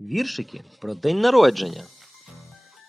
Віршики про день народження.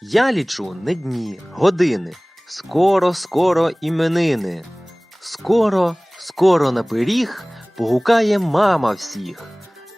Я лічу не дні, години. Скоро, скоро іменини. Скоро, скоро на пиріг погукає мама всіх.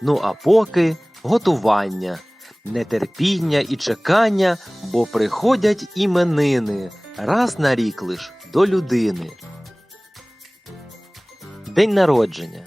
Ну а поки готування, нетерпіння і чекання, бо приходять іменини раз на рік лиш до людини. День народження.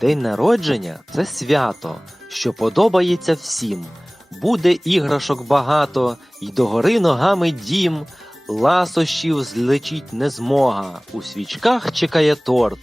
День народження це свято, що подобається всім. Буде іграшок багато, й догори ногами дім, ласощів злечить не змога. У свічках чекає торт.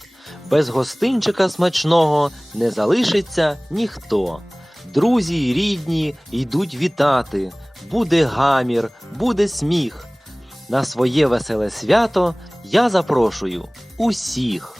Без гостинчика смачного не залишиться ніхто. Друзі й рідні йдуть вітати. Буде гамір, буде сміх. На своє веселе свято я запрошую усіх.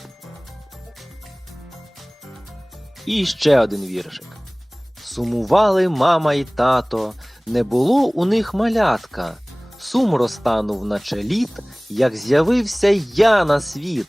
І ще один віршик. Сумували мама й тато, не було у них малятка. Сум розтанув наче лід, як з'явився я на світ.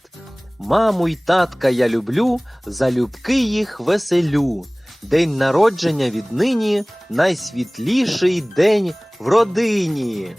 Маму й татка я люблю, залюбки їх веселю. День народження віднині найсвітліший день в родині.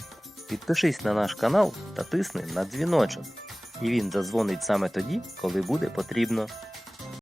Підпишись на наш канал та тисни на дзвіночок. І він задзвонить саме тоді, коли буде потрібно.